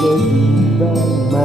ได้บ้างไหม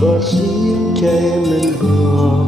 ก็เสียงใจมันบอก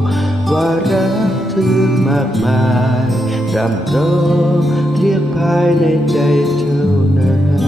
ว่ารักเธอมากมายรำร้อเรียกภายในใจเท่านั้น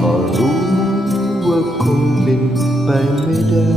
ก็รู้ว่าคงเป็นไปไม่ได้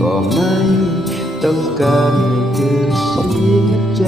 ก็ไม่ต้องการให้เธอเสียใจ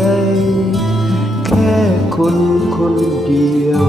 คนคนเดียว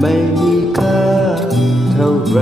ไม่มีค่าเท่าไร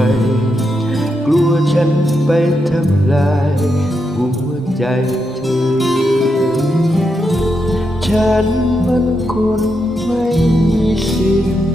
กลัวฉันไปทำลายหัวใจเธอ ฉันมันคนไม่มีสิทธิ์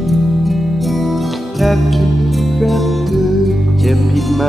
ถ้าคิดรักเธอจะผิดไหม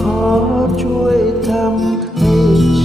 ขอช่วยทำให้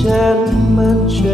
ฉันมั่นใจ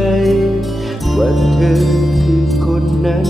ว่าเธอคือคนนั้น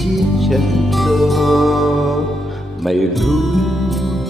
ที่ฉันรอไม่รู้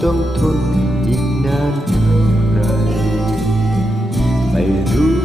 ต้องทนอีกนานเท่าไหรไม่รู้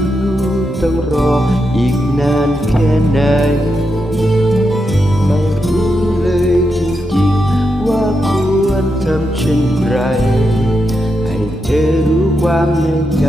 ต้องรออีกนานแค่ไหน ไม่รู้เลยจริงๆว่าควรทำเช่นไร ให้เธอรู้ความในใจ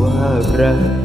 ว่ารัก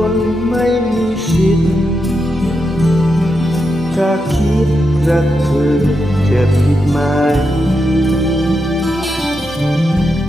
มันไม่มีสิทธิ์ถ้าคิดรักเธอจะผิดไหม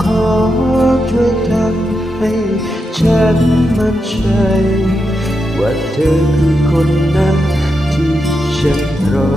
ขอช่วยทำให้ฉันมั่นใจว่าเธอคือคนนั้นที่ฉันรอ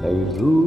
ไม่รู้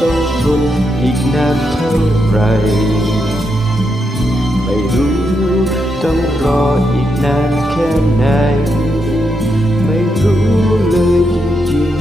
ต้องทนอีกนานเท่าไหรไม่รู้ ต้องรออีกนานแค่ไหน ไม่รู้เลยจริง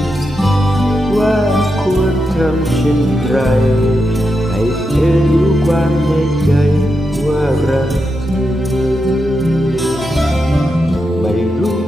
ๆ ว่าควรทำเช่นไร ให้เธอรู้ความในใจว่ารักเธอ ไม่รู้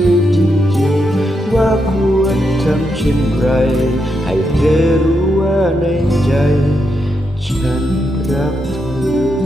เลยจริงๆ ว่าควรทำเช่นไร ให้เธอรู้ว่าในใจ ฉันรักเธอ